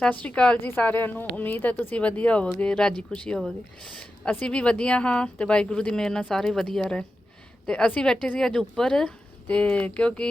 ਸਤਿ ਸ਼੍ਰੀ ਅਕਾਲ ਜੀ ਸਾਰਿਆਂ ਨੂੰ। ਉਮੀਦ ਹੈ ਤੁਸੀਂ ਵਧੀਆ ਹੋਵੋਗੇ ਰਾਜੀ ਖੁਸ਼ੀ ਹੋਵੋਗੇ। ਅਸੀਂ ਵੀ ਵਧੀਆ ਹਾਂ ਤੇ ਵਾਹਿਗੁਰੂ ਦੀ ਮਿਹਰ ਨਾਲ ਸਾਰੇ ਵਧੀਆ ਰਹਿਣ। ਤੇ ਅਸੀਂ ਬੈਠੇ ਸੀ ਅੱਜ ਉੱਪਰ ਤੇ ਕਿਉਂਕਿ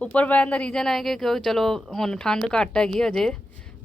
ਉੱਪਰ ਬੈਠਣ ਦਾ ਰੀਜ਼ਨ ਹੈ ਕਿ ਕਿਉਂਕਿ ਚਲੋ ਹੁਣ ਠੰਡ ਘੱਟ ਹੈਗੀ ਅਜੇ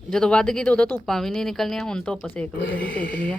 ਜਦੋਂ ਵੱਧ ਗਈ ਤਾਂ ਉਦੋਂ ਧੁੱਪਾਂ ਵੀ ਨਹੀਂ ਨਿਕਲਣੀਆਂ ਹੁਣ ਧੁੱਪ ਸੇਕ ਲਓ ਜਿਹੜੀ ਸੇਕਣੀ ਆ।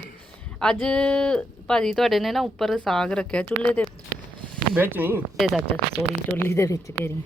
ਅੱਜ ਭਾਜੀ ਤੁਹਾਡੇ ਨੇ ਨਾ ਉੱਪਰ ਸਾਗ ਰੱਖਿਆ ਚੁੱਲ੍ਹੇ ਤੇ। ਵਿੱਚ ਨਹੀਂ। ਤੇ ਸੱਚ ਸੋਰੀ ਚੁੱਲ੍ਹੀ ਦੇ ਵਿੱਚ ਘੇਰੀ।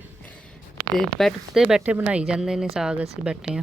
ਤੇ ਬੈਠ ਤੇ ਬੈਠੇ ਬਣਾਈ ਜਾਂਦੇ ਨੇ ਸਾਗ ਅਸੀਂ ਬੈਠੇ ਆ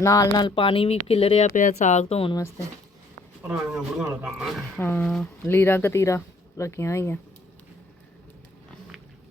ਨਾਲ ਨਾਲ ਪਾਣੀ ਵੀ ਕਿਲ ਰਿਹਾ ਪਿਆ ਸਾਗ ਧੋਣ ਵਾਸਤੇ। ਪੁਰਾਣੀਆਂ ਬੁੜੀਆਂ ਵਾਲਾ ਕੰਮ ਆ ਹਾਂ ਲੀਰਾਂ ਕਤੀਰਾ ਰੱਖੀਆਂ ਹੋਈਆਂ।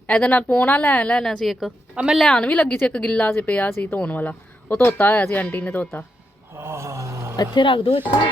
ਇਹਦੇ ਨਾਲ ਪੋਣਾ ਲੈ ਲੈਣਾ ਸੀ ਇੱਕ। ਆ ਮੈਂ ਲੈਣ ਵੀ ਲੱਗੀ ਸੀ ਇੱਕ ਗਿੱਲਾ ਸੀ ਪਿਆ ਸੀ ਧੋਣ ਵਾਲਾ। ਉਹ ਧੋਤਾ ਹੋਇਆ ਸੀ ਆਂਟੀ ਨੇ ਧੋਤਾ। ਇੱਥੇ ਰੱਖ ਦੋ ਇੱਥੇ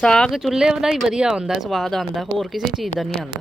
ਸਾਗ ਚੁੱਲ੍ਹੇ ਦਾ ਹੀ ਵਧੀਆ ਆਉਂਦਾ ਸਵਾਦ ਆਉਂਦਾ ਹੋਰ ਕਿਸੇ ਚੀਜ਼ ਦਾ ਨਹੀਂ ਆਉਂਦਾ।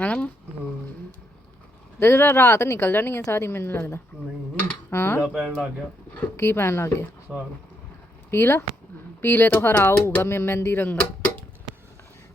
ਹਨਾ? ਤੇ ਜਿਹੜਾ ਰਾਤ ਨਿਕਲ ਜਾਣੀ ਹੈ ਸਾਰੀ ਮੈਨੂੰ ਲੱਗਦਾ। ਨਹੀਂ ਹਾਂ। ਪੀਲਾ ਪੈਣ ਲੱਗ ਗਿਆ। ਕੀ ਪੈਣ ਲੱਗ ਗਿਆ? ਸਾਗ ਪੀਲਾ? ਪੀਲੇ ਤੋਂ ਹਰਾ ਹੋਊਗਾ ਮੈਂ ਮਹਿੰਦੀ ਰੰਗ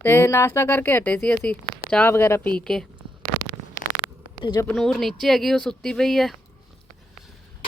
ਤੇ ਨਾਸ਼ਤਾ ਕਰਕੇ ਹਟੇ ਸੀ ਅਸੀਂ ਚਾਹ ਵਗੈਰਾ ਪੀ ਕੇ। ਤੇ ਜਪਨੂਰ ਨੀਚੇ ਹੈਗੀ ਉਹ ਸੁੱਤੀ ਪਈ ਹੈ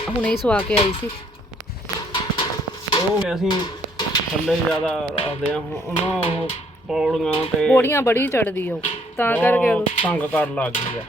ਹੁਣੇ ਹੀ ਸਵਾ ਕੇ ਆਈ ਸੀ। ਉਹ ਅਸੀਂ ਥੱਲੇ ਜ਼ਿਆਦਾ ਰੱਖਦੇ ਆ ਉਹਨਾਂ ਉਹ ਪੌੜੀਆਂ ਤੇ ਬੋੜੀਆਂ ਬੜੀ ਚੜਦੀ ਉਹ। ਤਾਂ ਕਰਕੇ ਉਹ- ਤੰਗ ਕਰ ਲੱਗ ਗਈ ਆ।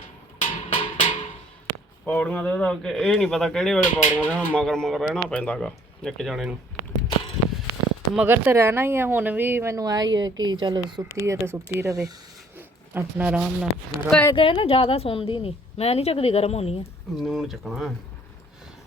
ਪੌੜੀਆਂ ਦੇ ਉਹਦਾ ਕਿ ਇਹ ਨਹੀਂ ਪਤਾ ਕਿਹੜੇ ਵੇਲੇ ਪੌੜੀਆਂ ਦੇ ਹੁਣ ਮਗਰ ਮਗਰ ਰਹਿਣਾ ਪੈਂਦਾਗਾ ਇੱਕ ਜਾਣੇ ਨੂੰ। ਮਗਰ ਤੇ ਰਹਿਣਾ ਹੀ ਹੈ ਹੁਣ ਵੀ ਮੈਨੂੰ ਆ ਹੀ ਹੈ ਕਿ ਚਲ ਸੁੱਤੀ ਹੈ ਤੇ ਸੁੱਤੀ ਰਵੇ ਆਪਣਾ ਆਰਾਮ ਨਾਲ। ਕਹੇ ਗਏ ਨਾ ਜ਼ਿਆਦਾ ਸੌਂਦੀ ਨਹੀਂ ਮੈਂ ਨਹੀਂ ਚੱਕਦੀ ਗਰਮ ਹੋਣੀ ਹੈ ਨੂਣ ਚੱਕਣਾ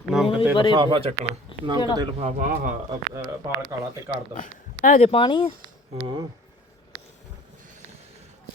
ਨਮਕ ਤੇ ਲਫਾਫਾ ਚੱਕਣਾ ਨਮਕ ਤੇ ਲਫਾਫਾ ਆਹ ਪਾਲ ਕਾਲਾ ਤੇ ਕਰ ਦੋ। ਇਹ ਜੇ ਪਾਣੀ ਹੈ ਹਾਂ।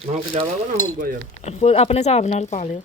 ਨਮਕ ਜ਼ਿਆਦਾ ਤਾਂ ਨਾ ਹੋਊਗਾ ਯਾਰ। ਆਪਣੇ ਹਿਸਾਬ ਨਾਲ ਪਾ ਲਿਓ।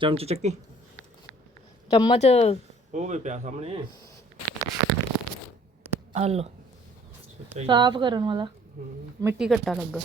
ਚਮਚ ਚੱਕੀ। ਚਮਚ ਉਹ ਵੀ ਪਿਆ ਸਾਹਮਣੇ। ਆ ਲਓ। ਸੱਚਾ ਸਾਫ਼ ਕਰਨ ਵਾਲਾ। ਮਿੱਟੀ ਘੱਟਾ ਲੱਗਾ।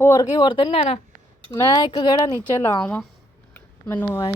ਹੋਰ ਕੀ ਹੋਰ ਤੇ ਨੀ ਲੈਣਾ। ਮੈਂ ਇੱਕ ਗੇੜਾ ਨੀਚੇ ਲਾਵਾਂ। ਮੈਨੂੰ ਆਏ।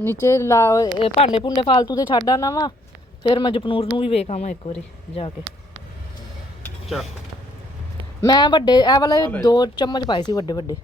ਨੀਚੇ ਲਾ ਇਹ ਭਾਂਡੇ ਭੁੰਡੇ ਫਾਲਤੂ ਦੇ ਛੱਡ ਆਣਾ ਵਾ। ਫਿਰ ਮੈਂ ਜਪਨੂਰ ਨੂੰ ਵੀ ਵੇਖ ਆਵਾਂ ਇੱਕ ਵਾਰੀ ਜਾ ਕੇ। ਚੱਲ। ਮੈਂ ਵੱਡੇ ਇਹ ਵਾਲੇ ਦੋ ਚਮਚ ਪਾਏ ਸੀ ਵੱਡੇ ਵੱਡੇ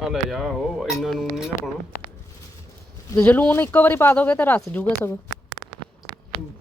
ਆ ਲੈ ਜਾ ਉਹ ਇੰਨਾ ਨੂੰ ਨਹੀਂ ਨਾ ਪਾਉਣਾ। ਤੇ ਜੇ ਲੂਣ ਇੱਕੋ ਵਾਰੀ ਪਾ ਦੋਗੇ ਤੇ ਰਸ ਜੂਗਾ ਸਗੋਂ।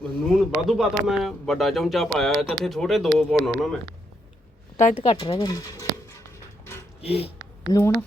ਨੂਨ ਵਾਧੂ ਪਾਤਾ ਮੈਂ ਵੱਡਾ ਚਮਚਾ ਪਾਇਆ ਕਿੱਥੇ ਛੋਟੇ ਦੋ ਪਾਉਣਾ ਨਾ ਮੈਂ। ਤਾਂ ਤੇ ਘੱਟ ਰਹਿ ਜਾਂਦਾ। ਕੀ? ਲੂਣ।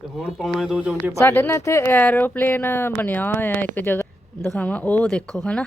ਤੇ ਹੁਣ ਪਾਉਣੇ ਦੋ ਚਮਚੇ ਪਾ ਸਾਡੇ ਨਾ ਇੱਥੇ ਐਰੋਪਲੇਨ ਬਣਿਆ ਹੋਇਆ ਇੱਕ ਜਗ੍ਹਾ ਦਿਖਾਵਾਂ ਉਹ ਦੇਖੋ ਹਨਾ।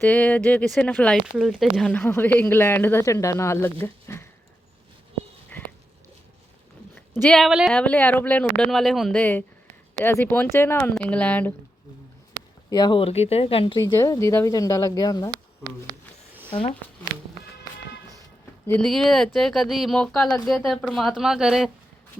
ਤੇ ਜੇ ਕਿਸੇ ਨੇ ਫਲਾਈਟ ਫਲੂਟ ਤੇ ਜਾਣਾ ਹੋਵੇ ਇੰਗਲੈਂਡ ਦਾ ਝੰਡਾ ਨਾਲ ਲੱਗਾ। ਜੇ ਇਹ ਵਾਲੇ ਇਹ ਵਾਲੇ ਐਰੋਪਲੇਨ ਉੱਡਣ ਵਾਲੇ ਹੁੰਦੇ, ਤੇ ਅਸੀਂ ਪਹੁੰਚੇ ਨਾ ਹੁਣ ਇੰਗਲੈਂਡ ਜਾਂ ਹੋਰ ਕਿਤੇ ਕੰਟਰੀ 'ਚ, ਜਿਹਦਾ ਵੀ ਝੰਡਾ ਲੱਗਿਆ ਹੁੰਦਾ। ਹੂੰ। ਹਨਾ? ਜ਼ਿੰਦਗੀ ਵਿੱਚ ਕਦੀ ਮੌਕਾ ਲੱਗੇ ਤੇ ਪ੍ਰਮਾਤਮਾ ਕਰੇ,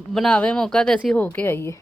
ਬਣਾਵੇ ਮੌਕਾ ਤੇ ਅਸੀਂ ਹੋ ਕੇ ਆਈਏ।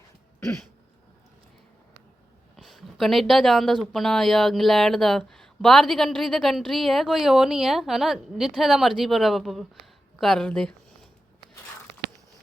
ਕੈਨੇਡਾ ਜਾਣ ਦਾ ਸੁਪਨਾ ਜਾਂ ਇੰਗਲੈਂਡ ਦਾ, ਬਾਹਰ ਦੀ ਕੰਟਰੀ ਤੇ ਕੰਟਰੀ ਹੈ, ਕੋਈ ਉਹ ਨਹੀਂ ਹੈ, ਹਨਾ? ਜਿੱਥੇ ਦਾ ਮਰਜ਼ੀ ਪਰ ਕਰ ਦੇ।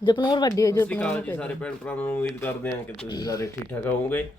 ਜਪਨੂਰ ਵੱਡੀ ਹੈ ਜਪਨੂਰ ਜੀ ਸਾਰੇ ਭੈਣ ਭਰਾਵਾਂ ਨੂੰ ਉਮੀਦ ਕਰਦੇ ਹਾਂ ਕਿ ਤੁਸੀਂ ਸਾਰੇ ਠੀਕ ਠਾਕ ਹੋਵੋਗੇ।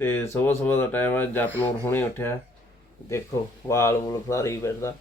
ਤੇ ਸਵੇਰ ਸਵੇਰ ਦਾ ਟਾਈਮ ਹੈ ਜਪਨੂਰ ਹੁਣੇ ਉੱਠਿਆ। ਦੇਖੋ ਵਾਲ ਵੂਲ ਖਲਾਰੀ ਫਿਰਦਾ।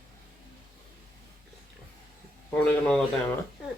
ਪੌਣੇ ਕੁ ਨੌ ਦਾ ਟਾਈਮ ਹੈ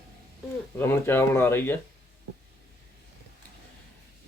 ਰਮਨ ਚਾਹ ਬਣਾ ਰਹੀ ਹੈ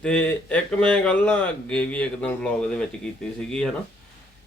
ਤੇ ਇੱਕ ਮੈਂ ਗੱਲ ਨਾ ਅੱਗੇ ਵੀ ਇੱਕ ਦਿਨ ਵਲੌਗ ਦੇ ਵਿੱਚ ਕੀਤੀ ਸੀਗੀ ਹਨਾ।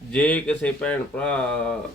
ਜੇ ਕਿਸੇ ਭੈਣ ਭਰਾ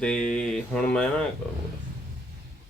ਦੇ ਹੁਣ ਮੈਂ ਨਾ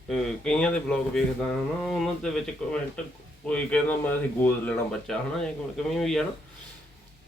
ਕਈਆਂ ਦੇ ਬਲੌਗ ਵੇਖਦਾ ਹਾਂ ਨਾ, ਉਹਨਾਂ ਦੇ ਵਿੱਚ ਕਮੈਂਟ ਕੋਈ ਕਹਿੰਦਾ ਮੈਂ ਅਸੀਂ ਗੋਦ ਲੈਣਾ ਬੱਚਾ, ਹਨਾ, ਜਾਂ ਕਿਵੇਂ ਕਿਵੇਂ ਵੀ ਹੈ ਨਾ।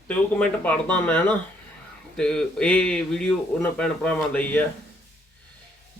ਤੇ ਉਹ ਕਮੈਂਟ ਪੜਦਾ ਮੈਂ ਨਾ, ਤੇ ਇਹ ਵੀਡੀਓ ਉਹਨਾਂ ਭੈਣ ਭਰਾਵਾਂ ਲਈ ਹੈ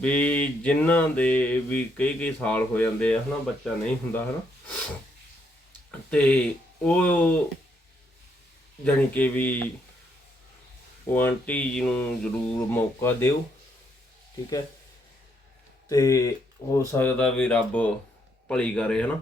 ਵੀ ਜਿਨ੍ਹਾਂ ਦੇ ਵੀ ਕਈ ਕਈ ਸਾਲ ਹੋ ਜਾਂਦੇ ਆ, ਹਨਾ, ਬੱਚਾ ਨਹੀਂ ਹੁੰਦਾ, ਹਨਾ। ਤੇ ਉਹ ਜਾਣੀ ਕਿ ਵੀ ਉਹ ਆਂਟੀ ਜੀ ਨੂੰ ਜ਼ਰੂਰ ਮੌਕਾ ਦਿਓ, ਠੀਕ ਹੈ। ਤੇ ਹੋ ਸਕਦਾ ਵੀ ਰੱਬ ਭਲੀ ਕਰੇ, ਹਨਾ?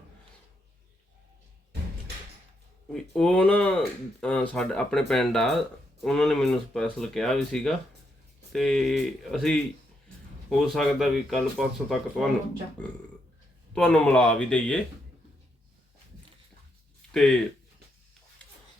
ਵੀ ਉਹ ਨਾ, ਅਹ, ਸਾਡੇ, ਆਪਣੇ ਪਿੰਡ ਆ, ਉਹਨਾਂ ਨੇ ਮੈਨੂੰ ਸਪੈਸ਼ਲ ਕਿਹਾ ਵੀ ਸੀਗਾ, ਤੇ ਅਸੀਂ ਹੋ ਸਕਦਾ ਵੀ ਕੱਲ ਪਰਸੋਂ ਤੱਕ ਤੁਹਾਨੂੰ ਤੁਹਾਨੂੰ ਮਿਲਾ ਵੀ ਦਈਏ। ਤੇ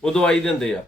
ਉਹ ਦਵਾਈ ਦਿੰਦੇ ਆ।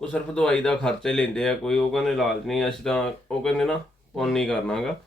ਉਹ ਸਿਰਫ ਦਵਾਈ ਦਾ ਖਰਚਾ ਹੀ ਲੈਂਦੇ ਆ, ਕੋਈ ਉਹ ਕਹਿੰਦੇ ਇਲਾਜ ਨਹੀਂ, ਅਸੀਂ ਤਾਂ ਉਹ ਕਹਿੰਦੇ ਨਾ ਪੁੰਨ ਨਹੀਂ ਕਰਨਾਗਾ,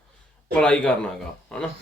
ਭਲਾਈ ਕਰਨਾਗਾ, ਹਨਾ?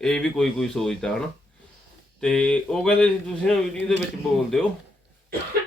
ਇਹ ਵੀ ਕੋਈ ਕੋਈ ਸੋਚਦਾ ਹਨਾ? ਤੇ ਉਹ ਕਹਿੰਦੇ ਸੀ ਤੁਸੀਂ ਨਾ ਵੀਡੀਓ ਦੇ ਵਿੱਚ ਬੋਲ ਦਿਓ।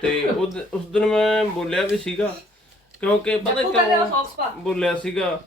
ਤੇ ਉਸ ਦਿਨ ਮੈਂ ਬੋਲਿਆ ਵੀ ਸੀਗਾ ਕਿਉਂਕਿ ਪਤਾ ਕਿਉਂ ਬੋਲਿਆ ਸੀਗਾ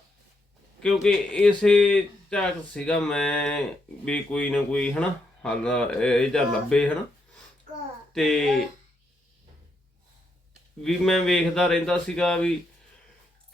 ਕਿਉਂਕਿ ਇਸੇ ਝਾਕ ਸੀਗਾ ਮੈਂ ਵੀ ਕੋਈ ਨਾ ਕੋਈ ਹਨਾ? ਹੱਲ ਇਹ ਜਾਂ ਲੱਭੇ ਹਨਾ? ਤੇ ਵੀ ਮੈਂ ਵੇਖਦਾ ਰਹਿੰਦਾ ਸੀਗਾ ਵੀ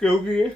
ਕਿਉਂਕਿ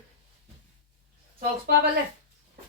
ਸੌਕਸ ਪਾ ਪਹਿਲੇ।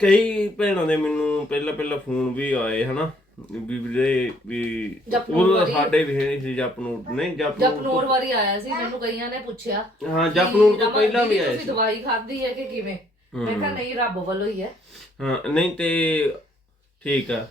ਕਈ ਭੈਣਾਂ ਦੇ ਮੈਨੂੰ ਪਹਿਲਾਂ ਪਹਿਲਾਂ ਫੋਨ ਵੀ ਆਏ ਹਨਾ? ਵੀ ਵੀਰੇ ਵੀ ਜਪਨੂਰ ਉਹ। ਸਾਡੇ ਵੀ ਨਹੀਂ ਸੀ ਜਪਨੂਰ ਨਹੀਂ ਜਪਨੂਰ ਜਪਨੂਰ ਵਾਰੀ ਆਇਆ ਸੀ ਮੈਨੂੰ ਕਈਆਂ ਨੇ ਪੁੱਛਿਆ ਹਾਂ ਜਪਨੂਰ ਤੋਂ ਪਹਿਲਾਂ ਵੀ ਆਏ ਤੁਸੀਂ ਸੀ। ਦਵਾਈ ਖਾਧੀ ਹੈ ਕਿ ਕਿਵੇਂ? ਮੈਂ ਕਿਹਾ ਨਹੀਂ ਰੱਬ ਵੱਲੋਂ ਹੀ ਹੈ। ਹਾਂ ਨਹੀਂ ਤੇ ਠੀਕ ਆ।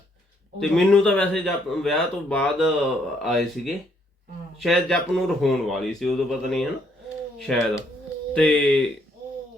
ਤੇ ਮੈਨੂੰ ਤਾਂ ਵੈਸੇ ਜਪ ਵਿਆਹ ਤੋਂ ਬਾਅਦ ਆਏ ਸੀਗੇ। ਹਾਂ। ਸ਼ਾਇਦ ਜਪਨੂਰ ਹੋਣ ਵਾਲੀ ਸੀ ਉਦੋਂ ਪਤਾ ਨਹੀਂ ਹਨ? ਸ਼ਾਇਦ। ਤੇ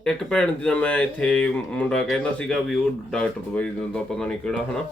ਇੱਕ ਭੈਣ ਦੀ ਤਾਂ ਮੈਂ ਇੱਥੇ ਮੁੰਡਾ ਕਹਿੰਦਾ ਸੀਗਾ ਵੀ ਉਹ ਡਾਕਟਰ ਦਵਾਈ ਦਿੰਦਾ ਪਤਾ ਨਹੀਂ ਕਿਹੜਾ ਹਨਾ?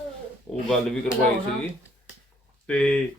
ਉਹ ਗੱਲ ਵੀ ਕਰਵਾਈ ਸੀਗੀ। ਤੇ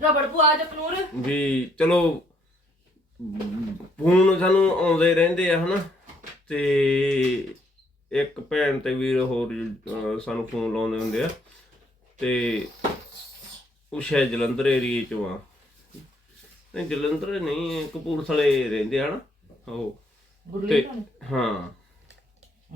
ਰਬੜ ਪਵਾ ਜਪਨੂਰ ਵੀ ਚਲੋ ਫੋਨ ਸਾਨੂੰ ਆਉਂਦੇ ਰਹਿੰਦੇ ਆ ਹਨਾ? ਤੇ ਇੱਕ ਭੈਣ ਤੇ ਵੀਰ ਹੋਰ ਅਹ, ਸਾਨੂੰ ਫੋਨ ਲਾਉਂਦੇ ਹੁੰਦੇ ਆ। ਤੇ ਉਹ ਸ਼ਾਇਦ ਜਲੰਧਰ ਏਰੀਏ ਚੋਂ ਆ। ਨਹੀਂ ਜਲੰਧਰ ਨਹੀਂ ਕਪੂਰਥਲੇ ਰਹਿੰਦੇ ਆ ਹਨਾ? ਉਹ। ਗੁਰਲੀ ਤੇ ਹਾਂ।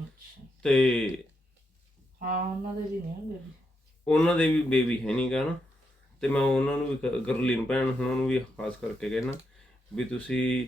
ਅੱਛਾ। ਤੇ ਹਾਂ ਉਹਨਾਂ ਦੇ ਵੀ ਨਹੀਂ ਹੁੰਦੇ ਉਹਨਾਂ ਦੇ ਵੀ ਬੇਬੀ ਹੈ ਨਹੀਂ ਗਾ ਨਾ। ਤੇ ਮੈਂ ਉਹਨਾਂ ਨੂੰ ਵੀ ਕ- ਗਰਲੀਨ ਭੈਣ ਉਹਨਾਂ ਨੂੰ ਵੀ ਖਾਸ ਕਰਕੇ ਕਹਿਣਾ ਵੀ ਤੁਸੀਂ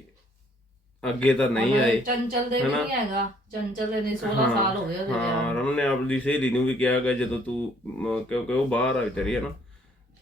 ਅੱਗੇ ਤਾਂ ਨਹੀਂ ਆਏ। ਚੰਚਲ ਦੇ ਵੀ ਨਹੀਂ ਹੈਗਾ। ਚੰਚਲ ਦੇ ਨੇ 16 ਸਾਲ ਹੋ ਗਏ ਉਹਦੇ ਵਿਆਹ ਹਾਂ ਰਮਨ ਨੇ ਆਪਣੀ ਸਹੇਲੀ ਨੂੰ ਵੀ ਕਿਹਾ ਕਿ ਜਦੋਂ ਤੂੰ ਮ, ਕਿਉਂਕਿ ਉਹ ਬਾਹਰ ਆ ਵਿਚਾਰੀ ਹੈ ਨਾ।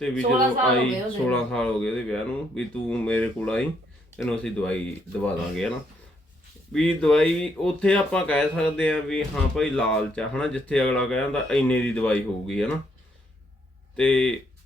ਤੇ ਵੀ 16 ਜਦੋਂ ਸਾਲ ਹੋ ਆਈ ਗਏ ਉਹਦੇ 16 ਸਾਲ ਹੋ ਗਏ ਉਹਦੇ ਵਿਆਹ ਨੂੰ ਵੀ ਤੂੰ ਮੇਰੇ ਕੋਲ ਆਈ ਤੈਨੂੰ ਅਸੀਂ ਦਵਾਈ ਦਵਾ ਦਾਂਗੇ ਹਨਾ ਵੀ ਦਵਾਈ ਉੱਥੇ ਆਪਾਂ ਕਹਿ ਸਕਦੇ ਆ ਵੀ ਹਾਂ ਭਾਈ ਲਾਲਚ ਆ ਹਨਾ ਜਿੱਥੇ ਅਗਲਾ ਕਹਿੰਦਾ ਇੰਨੇ ਦੀ ਦਵਾਈ ਹੋਊਗੀ ਹਨਾ। ਤੇ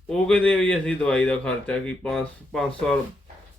ਉਹ ਕਹਿੰਦੇ ਵੀ ਅਸੀਂ ਦਵਾਈ ਦਾ ਖਰਚਾ ਕੀ 5 500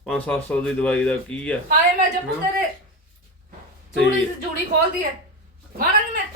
5-700 ਦੀ ਦਵਾਈ ਦਾ ਕੀ ਆ? ਹਾਏ ਮੈਂ ਜੱਪੂ ਤੇਰੇ ਚੂੜੀ ਜੂੜੀ ਖੋਲਦੀ ਹੈ ਮਾਰਾਂਗੀ ਮੈਂ।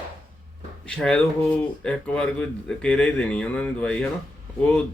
ਸ਼ਾਇਦ ਉਹ ਇੱਕ ਵਾਰ ਕੋਈ ਕੇਰੇ ਹੀ ਦੇਣੀ ਉਹਨਾਂ ਨੇ ਦਵਾਈ ਹਨਾ। ਉਹ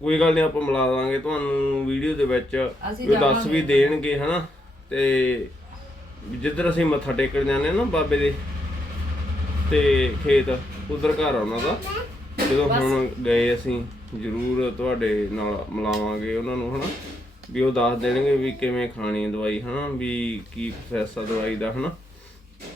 ਕੋਈ ਗੱਲ ਨਹੀਂ ਆਪਾਂ ਮਿਲਾ ਦਾਂਗੇ। ਤੁਹਾਨੂੰ ਵੀਡੀਓ ਦੇ ਵਿੱਚ ਦੱਸ ਵੀ ਦੇਣਗੇ ਹਨਾ। ਤੇ ਜਿੱਧਰ ਅਸੀਂ ਮੱਥਾ ਟੇਕਣ ਜਾਂਦੇ ਆ ਨਾ ਬਾਬੇ ਦੇ ਤੇ ਖੇਤ ਉਧਰ ਘਰ ਆ ਉਹਨਾਂ ਦਾ। ਜਦੋਂ ਹੁਣ ਗਏ ਅਸੀਂ ਜ਼ਰੂਰ ਤੁਹਾਡੇ ਨਾਲ ਮਿਲਾਵਾਂਗੇ ਉਹਨਾਂ ਨੂੰ ਹਨਾ? ਵੀ ਉਹ ਦੱਸ ਦੇਣਗੇ ਵੀ ਕਿਵੇਂ ਖਾਣੀ ਹੈ ਦਵਾਈ ਹਨਾ? ਵੀ ਕੀ ਪ੍ਰੋਸੈਸ ਆ ਦਵਾਈ ਦਾ ਹਨਾ?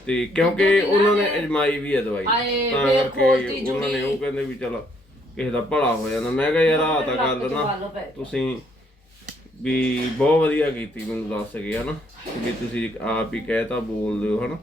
ਤੇ ਕਿਉਂਕਿ ਉਹਨਾਂ ਨੇ ਅਜਮਾਈ ਵੀ ਹੈ ਦਵਾਈ। ਤਾਂ ਕਰਕੇ ਉਹਨਾਂ ਨੇ ਉਹ ਕਹਿੰਦੇ ਵੀ ਚਲ ਕਿਸੇ ਦਾ ਭਲਾ ਹੋ ਜਾਂਦਾ। ਮੈਂ ਕਿਹਾ ਯਾਰ ਆਹ ਤਾਂ ਗੱਲ ਨਾ ਤੁਸੀਂ ਵੀ ਬਹੁਤ ਵਧੀਆ ਕੀਤੀ ਮੈਨੂੰ ਦੱਸ ਗਏ ਹਨਾ? ਵੀ ਤੁਸੀਂ ਆਪ ਹੀ ਕਹਿਤਾ ਬੋਲਦੇ ਹੋ ਹਨਾ?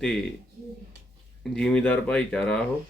ਤੇ ਜ਼ਿਮੀਦਾਰ ਭਾਈਚਾਰਾ ਉਹ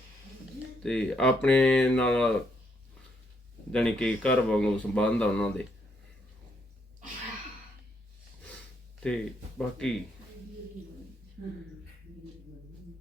ਤੇ ਆਪਣੇ ਨਾਲ ਜਾਣੀ ਕਿ ਘਰ ਵਾਂਗੂ ਸੰਬੰਧ ਆ ਉਹਨਾਂ ਦੇ। ਤੇ ਬਾਕੀ?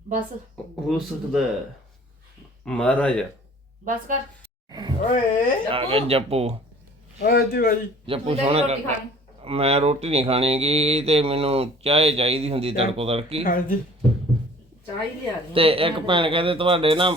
ਬਸ। ਹੋ ਸਕਦਾ ਮਹਾਰਾਜ। ਬਸ ਕਰ। ਆ ਗਿਆ ਜੱਪੂ। ਓਏ ਜੀ ਭਾਈ। ਜੱਪੂ ਸੋਹਣਾ ਰੋਟੀ ਕਰਦਾ। ਖਾਣੀ। ਮੈਂ ਰੋਟੀ ਨਹੀਂ ਖਾਣੀਗੀ ਤੇ ਮੈਨੂੰ ਚਾਹ ਚਾਹੀਦੀ ਹੁੰਦੀ ਤੜਕੋ ਤੜਕੀ। ਹਾਂਜੀ। ਚਾਹ ਹੀ ਲਿਆ ਰਹੀ ਤੇ ਇੱਕ ਭੈਣ ਕਹਿੰਦੇ ਤੁਹਾਡੇ ਨਾ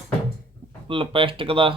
ਲਿਪਸਟਿਕ ਦਾ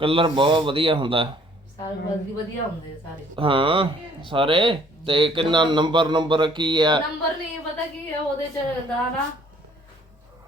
ਕਲਰ ਬਹੁਤ ਵਧੀਆ ਹੁੰਦਾ। ਸਾਰੇ ਵਧੀਆ ਵਧੀਆ ਹੁੰਦੇ ਆ ਸਾਰੇ। ਹਾਂ ਸਾਰੇ? ਤੇ ਕਿੰਨਾ ਨੰਬਰ ਨੰਬਰ ਕੀ ਆ? ਨੰਬਰ ਨਹੀਂ ਪਤਾ ਕੀ ਹੈ ਉਹਦੇ ਚ ਦਾ ਨਾ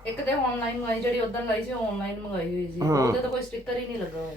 ਇੱਕ ਤੇ ਆਨਲਾਈਨ ਮੰਗਾਈ ਜਿਹੜੀ ਉਦੋਂ ਲਾਈ ਸੀ ਆਨਲਾਈਨ ਮੰਗਾਈ ਹੋਈ ਸੀ। ਉਹਦੇ ਤਾਂ ਕੋਈ ਸਟicker ਹੀ ਨਹੀਂ ਲੱਗਾ ਹੋਇਆ।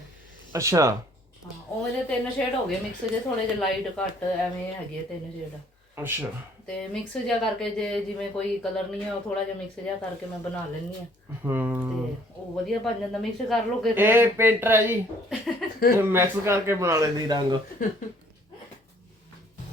ਅੱਛਾ। ਹਾਂ ਉਵੇਂ ਦੇ ਤਿੰਨ ਸ਼ੇਡ ਹੋ ਗਏ ਮਿਕਸ ਜੇ ਥੋੜੇ ਜਿਹਾ ਲਾਈਟ ਘੱਟ ਐਵੇਂ ਹੈਗੇ ਆ ਤਿੰਨ ਸ਼ੇਡ ਅੱਛਾ। ਤੇ ਮਿਕਸ ਜਿਹਾ ਕਰਕੇ ਜੇ ਜਿਵੇਂ ਕੋਈ ਕਲਰ ਨਹੀਂ ਹੈ ਉਹ ਥੋੜਾ ਜਿਹਾ ਮਿਕਸ ਜਿਹਾ ਕਰਕੇ ਮੈਂ ਬਣਾ ਲੈਣੀ ਆ ਹੂੰ। ਤੇ ਉਹ ਵਧੀਆ ਬਣ ਜਾਂਦਾ ਮਿਕਸ ਕਰ ਲੋਗੇ ਇਹ ਪੇਂਟਰ ਹੈ ਜੀ। ਮਿਕਸ ਕਰਕੇ ਬਣਾ ਲੈਂਦੀ ਰੰਗ।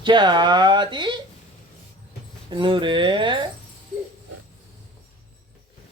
ਚਾਤੀ। ਨੂਰੇ।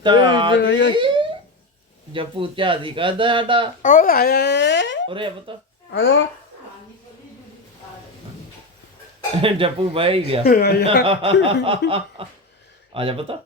ਤਾਤੀ। ਜਪੂ ਚਾਦੀ ਕਹਦਾ ਸਾਡਾ। ਓਏ ਆਏ। ਉਰੇ ਪਤਾ। ਆਇਆ ਜੱਪੂ ਬਹਿ ਹੀ ਗਿਆ। ਆ ਜਾ ਪਤਾ।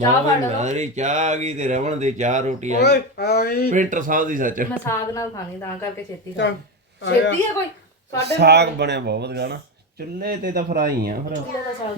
ਚਾਹ ਫੜ ਮੇਰੀ ਚਾਹ ਆ ਗਈ ਤੇ ਰਵਣ ਦੀ ਚਾਹ ਰੋਟੀ ਆ ਗਈ। ਓਏ ਆਈ ਪੇਂਟਰ ਸਾਹਿਬ ਦੀ ਸੱਚ। ਮੈਂ ਸਾਗ ਨਾਲ ਖਾਣੀ ਤਾਂ ਕਰਕੇ ਛੇਤੀ ਖਾਣੀ। ਛੇਤੀ ਹੈ ਕੋਈ? ਸਾਡੇ ਸਾਗ ਬਣਿਆ ਬਹੁਤ ਨਾ ਚੁੱਲ੍ਹੇ ਤੇ ਤਾਂ ਫਰਾਈ ਆ ਫਿਰ।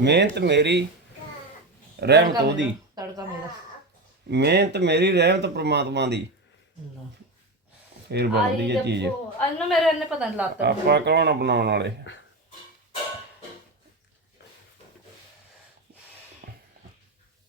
ਮਿਹਨਤ ਮੇਰੀ ਰਹਿਮਤ ਉਹਦੀ ਤੜਕਾ ਮੇਰਾ। ਮਿਹਨਤ ਮੇਰੀ ਰਹਿਮਤ ਪ੍ਰਮਾਤਮਾ ਦੀ। ਫਿਰ ਬਣਦੀ ਇਹ ਚੀਜ਼। ਇਹਨੂੰ ਮੇਰੇ ਇਹਨੇ ਪਤਾ ਨਹੀਂ ਲੱਤ ਆਪਾਂ ਕੌਣ ਬਣਾਉਣ ਵਾਲੇ?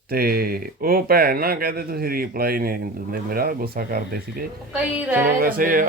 ਤੇ ਉਹ ਭੈਣ ਨਾ ਕਹਿੰਦੇ ਤੁਸੀਂ ਰਿਪਲਾਈ ਨਹੀਂ ਦਿੰਦੇ ਮੇਰਾ ਗੁੱਸਾ ਕਰਦੇ ਸੀਗੇ। ਕਈ ਰਹਿ ਵੈਸੇ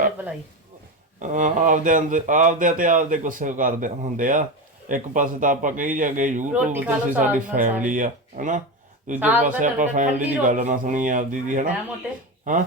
ਆਪਦੇ ਅੰਦਰ ਆਪਦੇ ਤੇ ਆਪਦੇ ਗੁੱਸੇ ਕਰਦੇ ਹੁੰਦੇ ਆ। ਇੱਕ ਪਾਸੇ ਤਾਂ ਆਪਾਂ ਕਹੀ ਜਾਗੇ YouTube ਤੁਸੀਂ ਸਾਡੀ ਫੈਮਿਲੀ ਆ ਹਨਾ? ਦੂਜੇ ਪਾਸੇ ਆਪਾਂ ਫੈਮਿਲੀ ਦੀ ਗੱਲ ਨਾ ਸੁਣੀ ਆਪਦੀ ਦੀ ਹਨਾ ਹੈ ਮੋਟੇ। ਹਾਂ?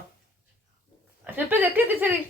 ਸਿੱਪੇ ਦੇਖੀ ਕਿਸੇ ਦੀ?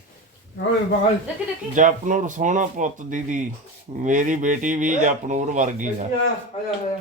ਓਏ ਬਾਈ। ਦੇਖੀ ਦੇਖੀ। ਜਪਨੂਰ ਸੋਹਣਾ ਪੁੱਤ ਦੀਦੀ ਮੇਰੀ ਬੇਟੀ ਵੀ ਜਪਨੂਰ ਵਰਗੀ ਆ। ਆ ਆ ਆ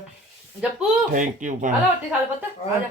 ਜੱਪੂ। ਥੈਂਕ ਯੂ ਆ ਭੈਣ ਲੈ ਰੋਟੀ ਖਾ ਲੈ ਪੁੱਤ ਆ ਜਾ।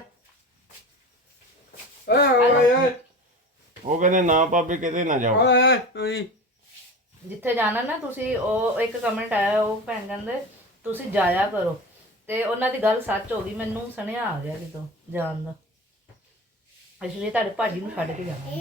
ਓਏ ਓਏ ਓਏ ਉਹ ਕਹਿੰਦੇ ਨਾ ਭਾਬੀ ਕਿਤੇ ਨਾ ਜਾਓ। ਓਏ ਓਏ ਜਿੱਥੇ ਜਾਣਾ ਨਾ ਤੁਸੀਂ ਉਹ ਇੱਕ ਕਮੈਂਟ ਆਇਆ ਉਹ ਭੈਣ ਕਹਿੰਦੇ ਤੁਸੀਂ ਜਾਇਆ ਕਰੋ। ਤੇ ਉਹਨਾਂ ਦੀ ਗੱਲ ਸੱਚ ਹੋ ਗਈ ਮੈਨੂੰ ਸੁਣਿਆ ਆ ਗਿਆ ਕਿਤੋਂ ਜਾਣ ਦਾ। ਇਸ ਲਈ ਤੁਹਾਡੇ ਭਾਜੀ ਨੂੰ ਛੱਡ ਕੇ ਜਾਣਾ।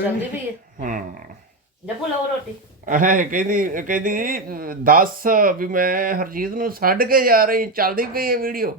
ਜਲਦੀ ਵੀ ਹੈ। ਹਾਂ। ਜੱਪੂ ਲਓ ਰੋਟੀ। ਇਹ ਕਹਿੰਦੀ ਕਹਿੰਦੀ ਦੱਸ ਵੀ ਮੈਂ ਹਰਜੀਤ ਨੂੰ ਛੱਡ ਕੇ ਜਾ ਰਹੀ ਚੱਲਦੀ ਪਈ ਹੈ ਵੀਡੀਓ।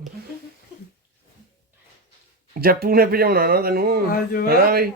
ਜੱਪੂ ਨੇ ਭਜਾਉਣਾ ਨਾ ਤੈਨੂੰ। ਹਨਾ ਬਈ?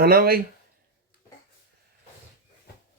ਹਨਾ ਬਈ?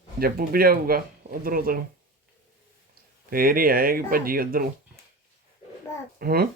ਜੱਪੂ ਭਜਾਊਗਾ ਉਧਰੋਂ ਤੋਂ ਫੇਰ ਹੀ ਆਏਗੀ ਭੱਜੀ ਉਧਰੋਂ। ਹੂੰ?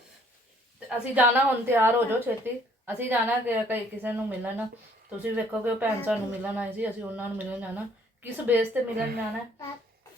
ਤੇ ਅਸੀਂ ਜਾਣਾ ਹੁਣ ਤਿਆਰ ਹੋ ਜਾਓ ਛੇਤੀ। ਅਸੀਂ ਜਾਣਾ ਕਿ ਕਈ ਕਿਸੇ ਨੂੰ ਮਿਲਣ। ਤੁਸੀਂ ਵੇਖੋਗੇ ਉਹ ਭੈਣ ਸਾਨੂੰ ਮਿਲਣ ਆਏ ਸੀ ਅਸੀਂ ਉਹਨਾਂ ਨੂੰ ਮਿਲਣ ਜਾਣਾ। ਕਿਸ ਬੇਸ ਤੇ ਮਿਲਣ ਜਾਣਾ? ਹੈ?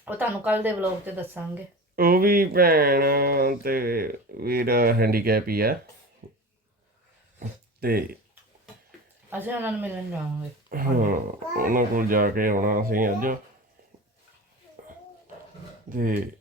ਉਹ ਤੁਹਾਨੂੰ ਕੱਲ ਦੇ ਵਲੌਗ 'ਚ ਦੱਸਾਂਗੇ। ਉਹ ਵੀ ਭੈਣ ਤੇ ਵੀਰ ਹੈਂਡੀਕੈਪ ਹੀ ਆ। ਤੇ ਅਸੀਂ ਉਹਨਾਂ ਨੂੰ ਮਿਲਣ ਜਾਵਾਂਗੇ। ਹਾਂ ਉਹਨਾਂ ਕੋਲ ਜਾ ਕੇ ਆਉਣਾ ਅਸੀਂ ਅੱਜ। ਤੇ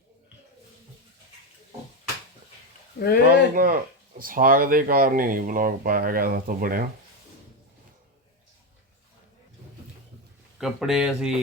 ਨਾ ਸਾਗ ਦੇ ਕਾਰਨ ਹੀ ਨਹੀਂ ਵਲੌਗ ਪਾਇਆ ਗਿਆ ਸਭ ਤੋਂ ਬਣਿਆ ਕੱਪੜੇ ਅਸੀਂ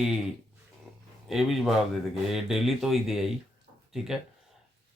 ਇਹ ਵੀ ਜਵਾਬ ਦੇ ਦਗੇ ਡੇਲੀ ਧੋਈਦੇ ਆ ਜੀ ਠੀਕ ਹੈ।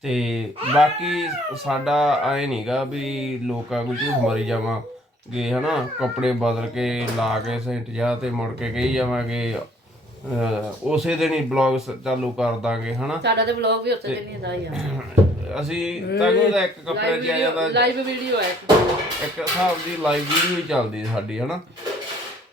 ਤੇ ਬਾਕੀ ਸਾਡਾ ਆਏ ਨਹੀਂਗਾ ਵੀ ਲੋਕਾਂ ਨੂੰ ਝੂਠ ਮਾਰੀ ਜਾਵਾਂਗੇ ਹਨਾ। ਕੱਪੜੇ ਬਦਲ ਕੇ ਲਾ ਕੇ ਸੈਂਟ ਜਾ ਤੇ ਮੁੜ ਕੇ ਕਹੀ ਜਾਵਾਂਗੇ ਅਹ, ਉਸੇ ਦਿਨ ਹੀ ਬਲੌਗ ਚਾਲੂ ਕਰ ਦਾਂਗੇ ਹਨਾ। ਸਾਡਾ ਤੇ ਵਲੌਗ ਵੀ ਉੱਥੇ ਨਹੀਂ ਦਾ ਹੀ ਆ। ਅਸੀਂ ਤੱਕ ਦਾ ਇੱਕ ਕੱਪੜੇ ਚ ਆ ਜਾਂਦਾ ਲਾਈਵ ਵੀਡੀਓ ਹੈ ਇੱਕ। ਹਿਸਾਬ ਦੀ ਲਾਈਵ ਵੀਡੀਓ ਹੀ ਚੱਲਦੀ ਸਾਡੀ ਹਨਾ?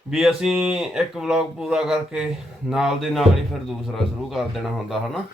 ਵੀ ਅਸੀਂ ਇੱਕ ਵਲੌਗ ਪੂਰਾ ਕਰਕੇ ਨਾਲ ਦੇ ਨਾਲ ਹੀ ਫਿਰ ਦੂਸਰਾ ਸ਼ੁਰੂ ਕਰ ਦੇਣਾ ਹੁੰਦਾ ਹਨਾ?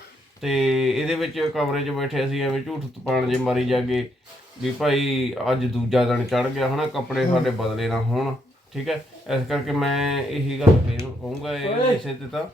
ਤੇ ਇਹਦੇ ਵਿੱਚ ਕਮਰੇ 'ਚ ਬੈਠੇ ਅਸੀਂ ਐਵੇਂ ਝੂਠ ਤਪਾਣ ਜੇ ਮਾਰੀ ਜਾਗੇ ਵੀ ਭਾਈ ਅੱਜ ਦੂਜਾ ਦਿਨ ਚੜ ਗਿਆ ਹਨਾ? ਕੱਪੜੇ ਸਾਡੇ ਬਦਲੇ ਨਾ ਹੋਣ ਠੀਕ ਹੈ? ਇਸ ਕਰਕੇ ਮੈਂ ਇਹੀ ਗੱਲ ਫੇਰ ਕਹੂੰਗਾ ਇਹ ਇਸੇ ਤੇ ਤਾਂ।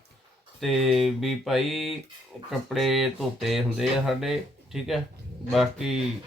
ਤੇ ਵੀ ਭਾਈ ਕੱਪੜੇ ਧੋਤੇ ਹੁੰਦੇ ਆ ਸਾਡੇ। ਠੀਕ ਹੈ? ਬਾਕੀ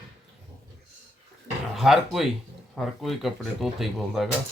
ਹਰ ਕੋਈ ਹਰ ਕੋਈ ਕੱਪੜੇ ਧੋਤੇ ਹੀ ਪਾਉਂਦਾਗਾ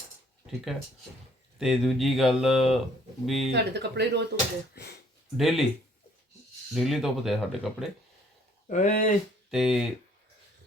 ਠੀਕ ਹੈ? ਤੇ ਦੂਜੀ ਗੱਲ ਵੀ ਸਾਡੇ ਤੇ ਕੱਪੜੇ ਰੋਜ਼ ਧੋਦੇ। ਡੇਲੀ ਡੇਲੀ ਧੋਪਦੇ ਆ ਸਾਡੇ ਕੱਪੜੇ। ਓਏ। ਤੇ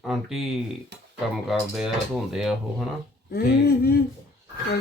ਆਂਟੀ ਕੰਮ ਕਰਦੇ ਆ ਧੋਂਦੇ ਆ ਉਹ ਹਨਾ? ਤੇ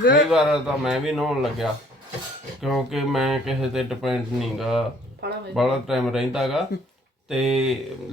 ਕਈ ਵਾਰ ਤਾਂ ਮੈਂ ਵੀ ਨਹਾਉਣ ਲੱਗਿਆ ਕਿਉਂਕਿ ਮੈਂ ਕਿਸੇ ਤੇ ਡਿਪੈਂਡ ਨਹੀਂਗਾ ਬੜਾ ਟਾਈਮ ਰਹਿੰਦਾਗਾ ਤੇ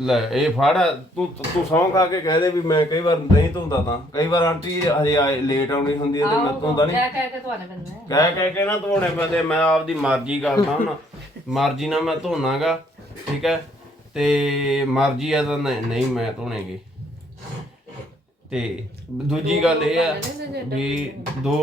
ਲੈ ਇਹ ਫੜ ਤੂੰ ਤੂੰ ਸੌਂ ਖਾ ਕੇ ਕਹਿ ਦੇ ਵੀ ਮੈਂ ਕਈ ਵਾਰ ਨਹੀਂ ਧੋਂਦਾ ਤਾਂ। ਕਈ ਵਾਰ ਆਂਟੀ ਹਜੇ ਆਏ ਲੇਟ ਆਉਣੀ ਹੁੰਦੀ ਹੈ ਤੇ ਮੈਂ ਧੋਂਦਾ ਨਹੀਂ। ਕਹਿ ਕਹਿ ਕੇ ਤੁਹਾਡੇ ਪੈਂਦੇ ਕਹਿ ਕਹਿ ਕੇ ਨਾ ਧੋਣੇ ਪੈਂਦੇ ਮੈਂ ਆਪਦੀ ਮਰਜ਼ੀ ਕਰਦਾ ਹੁਣ ਮਰਜ਼ੀ ਨਾਲ ਮੈਂ ਧੋਣਾਗਾ ਠੀਕ ਹੈ? ਤੇ ਮਰਜ਼ੀ ਆ ਤਾਂ ਨਹੀਂ ਮੈਂ ਧੋਣੇਗੇ। ਤੇ ਦੂਜੀ ਗੱਲ ਇਹ ਆ ਵੀ ਦੋ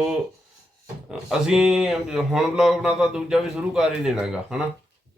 ਅਸੀਂ ਹੁਣ ਬਲੌਗ ਨਾਲ ਤਾਂ ਦੂਜਾ ਵੀ ਸ਼ੁਰੂ ਕਰ ਹੀ ਦੇਣਾਗਾ ਹਨਾ?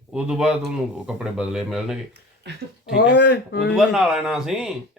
ਉਦੋਂ ਬਾਅਦ ਤੁਹਾਨੂੰ ਕੱਪੜੇ ਬਦਲੇ ਮਿਲਣਗੇ। ਠੀਕ ਹੈ। ਓਏ ਉਦੋਂ ਬਾਅਦ ਨਾਲ ਆਣਾ ਅਸੀਂ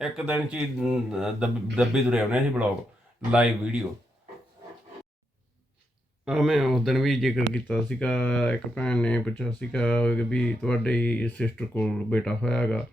ਇੱਕ ਦਿਨ ਚ ਹੀ ਦੱਬ- ਦੱਬੀ ਤੁਰੇ ਆਉਣੇ ਸੀ ਬਲੌਗ ਲਾਈਵ ਵੀਡੀਓ ਆ ਮੈਂ ਉਸ ਦਿਨ ਵੀ ਜ਼ਿਕਰ ਕੀਤਾ ਸੀਗਾ ਇੱਕ ਭੈਣ ਨੇ ਪੁੱਛਿਆ ਸੀਗਾ ਵੀ ਤੁਹਾਡੇ ਸਿਸਟਰ ਕੋਲ ਬੇਟਾ ਹੋਇਆਗਾ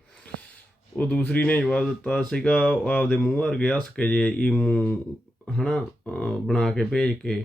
ਉਹ ਦੂਸਰੀ ਨੇ ਜਵਾਬ ਦਿੱਤਾ ਸੀਗਾ ਉਹ ਆਪਦੇ ਮੂੰਹ ਵਰਗੇ ਹੱਸ ਕੇ ਜੇ ਈਮੂ ਹਨਾ ਅਹ ਬਣਾ ਕੇ ਭੇਜ ਕੇ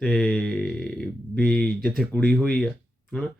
ਤੇ ਵੀ ਜਿੱਥੇ ਕੁੜੀ ਹੋਈ ਆ ਹਨਾ।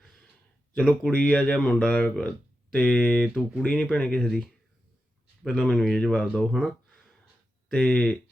ਚਲੋ ਕੁੜੀ ਆ ਜਾਂ ਮੁੰਡਾ ਤੇ ਤੂੰ ਕੁੜੀ ਨਹੀਂ ਭੈਣੇ ਕਿਸੇ ਦੀ। ਪਹਿਲਾਂ ਮੈਨੂੰ ਇਹ ਜਵਾਬ ਦਿਓ, ਹਨਾ? ਤੇ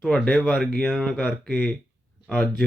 ਤੁਹਾਡੇ ਵਰਗੀਆਂ ਕਰਕੇ ਅੱਜ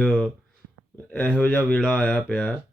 ਇਹੋ ਜਿਹਾ ਵੇਲਾ ਆਇਆ ਪਿਆ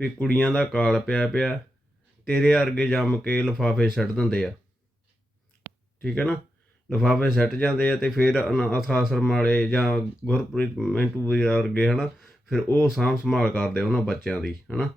ਵੀ ਕੁੜੀਆਂ ਦਾ ਕਾਲ ਪਿਆ ਪਿਆ, ਤੇਰੇ ਵਰਗੇ ਜੰਮ ਕੇ ਲਿਫਾਫੇ ਸੱਟ ਦਿੰਦੇ ਆ। ਠੀਕ ਹੈ ਨਾ? ਲਿਫਾਫੇ ਸੱਟ ਜਾਂਦੇ ਆ ਤੇ ਫਿਰ ਅਨਾਥ ਆਸ਼ਰਮ ਵਾਲੇ ਜਾਂ ਗੁਰਪ੍ਰੀਤ ਮੈਂਟੂ ਵਰਗੇ, ਹਨਾ? ਫਿਰ ਉਹ ਸਾਂਭ ਸੰਭਾਲ ਕਰਦੇ ਉਹਨਾਂ ਬੱਚਿਆਂ ਦੀ, ਹਨਾ?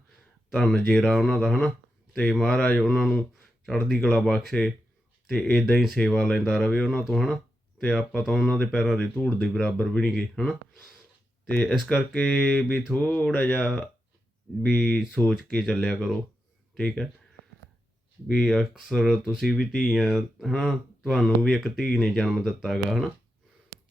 ਧੰਨ ਜੇਰਾ ਉਹਨਾਂ ਦਾ, ਹਨਾ? ਤੇ ਮਹਾਰਾਜ ਉਹਨਾਂ ਨੂੰ ਚੜ੍ਹਦੀ ਕਲਾ ਬਖਸ਼ੇ ਤੇ ਇਦਾਂ ਹੀ ਸੇਵਾ ਲੈਂਦਾ ਰਵੇ ਉਹਨਾਂ ਤੋਂ, ਹਨਾ? ਤੇ ਆਪਾਂ ਤਾਂ ਉਹਨਾਂ ਦੇ ਪੈਰਾਂ ਦੀ ਧੂੜ ਦੇ ਬਰਾਬਰ ਵੀ ਨਹੀਂ ਗਏ, ਹਨਾ? ਤੇ ਇਸ ਕਰਕੇ ਵੀ ਥੋੜਾ ਜਿਹਾ ਵੀ ਸੋਚ ਕੇ ਚੱਲਿਆ ਕਰੋ, ਠੀਕ ਹੈ? ਵੀ ਅਕਸਰ ਤੁਸੀਂ ਵੀ ਧੀਆਂ, ਹਨਾ? ਤੁਹਾਨੂੰ ਵੀ ਇੱਕ ਧੀ ਨੇ ਜਨਮ ਦਿੱਤਾਗਾ, ਹਨਾ?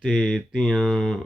ਤੇ ਧੀਆਂ,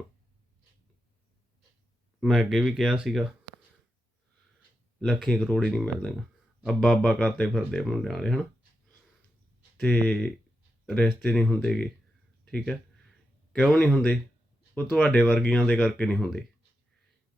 ਮੈਂ ਅੱਗੇ ਵੀ ਕਿਹਾ ਸੀਗਾ, ਲੱਖੀ ਕਰੋੜੀ ਨਹੀਂ ਮਿਲਦੀਆਂ। ਅੱਬਾ ਅੱਬਾ ਕਰਤੇ ਫਿਰਦੇ ਮੁੰਡਿਆਂ ਵਾਲੇ, ਹਨਾ? ਤੇ ਰਿਸ਼ਤੇ ਨਹੀਂ ਹੁੰਦੇਗੇ, ਠੀਕ ਹੈ? ਕਿਉਂ ਨਹੀਂ ਹੁੰਦੇ? ਉਹ ਤੁਹਾਡੇ ਵਰਗੀਆਂ ਦੇ ਕਰਕੇ ਨਹੀਂ ਹੁੰਦੇ।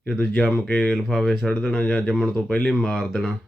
ਜਦੋਂ ਜੰਮ ਕੇ ਲਿਫਾਫੇ ਸੜ ਦੇਣਾ ਜਾਂ ਜੰਮਣ ਤੋਂ ਪਹਿਲੇ ਮਾਰ ਦੇਣਾ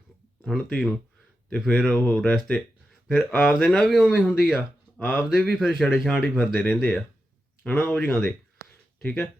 ਹਣ ਧੀ ਨੂੰ? ਤੇ ਫਿਰ ਉਹ ਰਸਤੇ, ਫਿਰ ਆਪਦੇ ਨਾਲ ਵੀ ਉਵੇਂ ਹੁੰਦੀ ਆ। ਆਪਦੇ ਵੀ ਫਿਰ ਛੜੇ ਛਾਂਟ ਹੀ ਫਿਰਦੇ ਰਹਿੰਦੇ ਆ, ਹਨਾ ਉਹ ਜੀਆਂ ਦੇ, ਠੀਕ ਹੈ?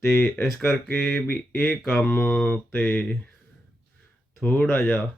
ਤੇ ਇਸ ਕਰਕੇ ਵੀ ਇਹ ਕੰਮ ਤੇ ਥੋੜਾ ਜਿਹਾ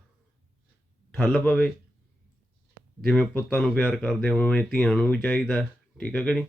ਠੱਲ ਪਵੇ। ਜਿਵੇਂ ਪੁੱਤਾਂ ਨੂੰ ਪਿਆਰ ਕਰਦੇ ਉਵੇਂ ਧੀਆਂ ਨੂੰ ਵੀ ਚਾਹੀਦਾ, ਠੀਕ ਹੈ ਕਿ ਨਹੀਂ?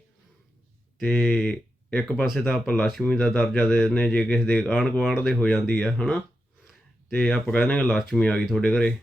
ਤੇ ਇੱਕ ਪਾਸੇ ਤਾਂ ਆਪਾਂ ਲక్ష్ਮੀ ਦਾ ਦਰਜਾ ਦੇ ਦਿੰਨੇ ਜੇ ਕਿਸੇ ਦੇ ਆਣ ਗਵਾਂਡ ਦੇ ਹੋ ਜਾਂਦੀ ਹੈ ਹਨਾ? ਤੇ ਆਪਾਂ ਕਹਿੰਦੇ ਆ ਲక్ష్ਮੀ ਆ ਗਈ ਤੁਹਾਡੇ ਘਰੇ।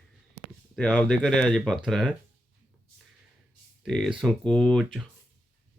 ਤੇ ਆਪਦੇ ਘਰੇ ਅਜੇ ਪੱਥਰ ਹੈ। ਤੇ ਸੰਕੋਚ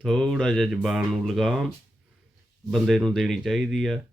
ਥੋੜਾ ਜਿਹਾ ਜ਼ਬਾਨ ਨੂੰ ਲਗਾਮ, ਬੰਦੇ ਨੂੰ ਦੇਣੀ ਚਾਹੀਦੀ ਆ।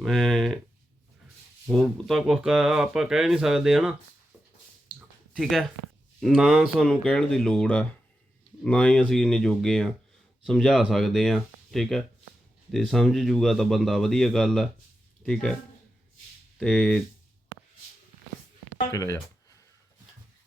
ਮੈਂ ਹੋਰ ਤਾਂ ਕੁਝ ਆਪਾਂ ਕਹਿ ਨਹੀਂ ਸਕਦੇ, ਹਨਾ? ਠੀਕ ਹੈ? ਨਾ ਸਾਨੂੰ ਕਹਿਣ ਦੀ ਲੋੜ ਆ। ਨਾ ਹੀ ਅਸੀਂ ਇੰਨੇ ਜੋਗੇ ਆ। ਸਮਝਾ ਸਕਦੇ ਆ ਠੀਕ ਹੈ? ਤੇ ਸਮਝ ਜੂਗਾ ਤਾਂ ਬੰਦਾ ਵਧੀਆ ਗੱਲ ਆ ਠੀਕ ਹੈ? ਤੇ ਕਿ ਲੈ ਜਾ।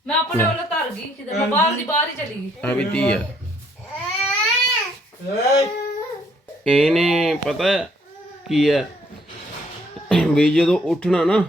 ਮੈਂ ਆਪਣੇ ਵੱਲੋਂ ਧਰ ਗਈ ਕਿਤੇ ਮੈਂ ਬਾਹਰ ਦੀ ਬਾਹਰ ਹੀ ਚਲੀ ਗਈ। ਆ ਵੀ ਧੀ ਆ। ਇਹਨੇ ਪਤਾ ਹੈ ਕੀ ਹੈ ਵੀ ਜਦੋਂ ਉੱਠਣਾ ਨਾ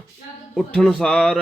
ਉੱਠਣ ਸਾਰ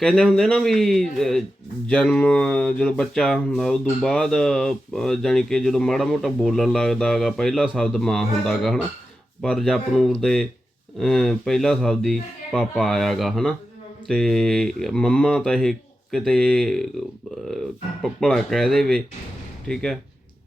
ਕਹਿੰਦੇ ਹੁੰਦੇ ਨਾ ਵੀ ਜਨਮ ਜਦੋਂ ਬੱਚਾ ਹੁੰਦਾ ਉਦੋਂ ਬਾਅਦ ਅਹ, ਜਾਣੀ ਕਿ ਜਦੋਂ ਮਾੜਾ ਮੋਟਾ ਬੋਲਣ ਲੱਗਦਾ ਹੈਗਾ ਪਹਿਲਾ ਸ਼ਬਦ ਮਾਂ ਹੁੰਦਾਗਾ ਹਨਾ? ਪਰ ਜਪਨੂਰ ਦੇ ਅਹ, ਪਹਿਲਾ ਸ਼ਬਦ ਹੀ ਪਾਪਾ ਆਇਆਗਾ ਹਨਾ? ਤੇ ਮੰਮਾ ਤਾਂ ਇਹ ਕਿਤੇ ਅਹ, ਭਲਾ ਕਹਿ ਦੇਵੇ ਠੀਕ ਹੈ?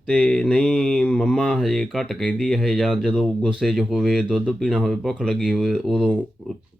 ਤੇ ਨਹੀਂ ਮੰਮਾ ਹਜੇ ਘੱਟ ਕਹਿੰਦੀ ਹੈ ਜਾਂ ਜਦੋਂ ਗੁੱਸੇ 'ਚ ਹੋਵੇ ਦੁੱਧ ਪੀਣਾ ਹੋਵੇ ਭੁੱਖ ਲੱਗੀ ਹੋਵੇ ਉਦੋਂ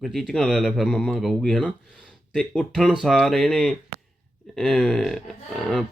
ਕਚੀਚੀਆਂ ਲੈ ਲੈ ਫਿਰ ਮੰਮਾ ਕਹੂਗੀ ਹਨਾ? ਤੇ ਉੱਠਣ ਸਾਰ ਇਹਨੇ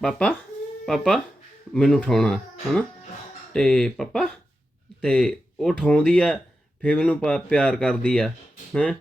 ਪਾਪਾ ਪਾਪਾ, ਮੈਨੂੰ ਉਠਾਉਣਾ, ਹਨਾ? ਤੇ ਪਾਪਾ, ਤੇ ਉਹ ਠਾਉਂਦੀ ਆ, ਫਿਰ ਮੈਨੂੰ ਪਾ- ਪਿਆਰ ਕਰਦੀ ਆ, ਹੈ?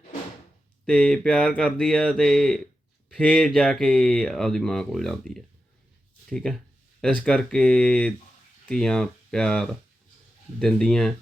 ਤੇ ਪਿਆਰ ਕਰਦੀ ਆ ਤੇ ਫੇਰ ਜਾ ਕੇ ਆਪਦੀ ਮਾਂ ਕੋਲ ਜਾਂਦੀ ਆ, ਠੀਕ ਹੈ ਇਸ ਕਰਕੇ ਧੀਆਂ ਪਿਆਰ ਦਿੰਦੀਆਂ,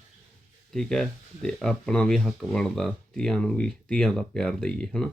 ਠੀਕ ਹੈ ਤੇ ਆਪਣਾ ਵੀ ਹੱਕ ਬਣਦਾ, ਧੀਆਂ ਨੂੰ ਵੀ, ਧੀਆਂ ਦਾ ਪਿਆਰ ਦਈਏ, ਹਨਾ?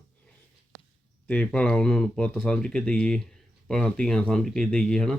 ਤੇ ਭਲਾ ਉਹਨਾਂ ਨੂੰ ਪੁੱਤ ਸਮਝ ਕੇ ਦਈਏ, ਭਲਾ ਧੀਆਂ ਸਮਝ ਕੇ ਦਈਏ, ਹਨਾ?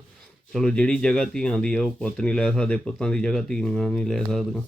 ਚਲੋ ਜਿਹੜੀ ਜਗ੍ਹਾ ਧੀਆਂ ਦੀ ਆ, ਉਹ ਪੁੱਤ ਨਹੀਂ ਲੈ ਸਕਦੇ, ਪੁੱਤਾਂ ਦੀ ਜਗ੍ਹਾ ਧੀਆਂ ਨਹੀਂ ਲੈ ਸਕਦੀਆਂ।